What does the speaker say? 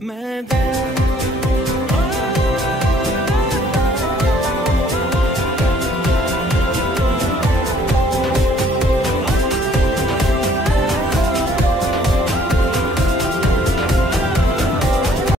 Madame. Oh.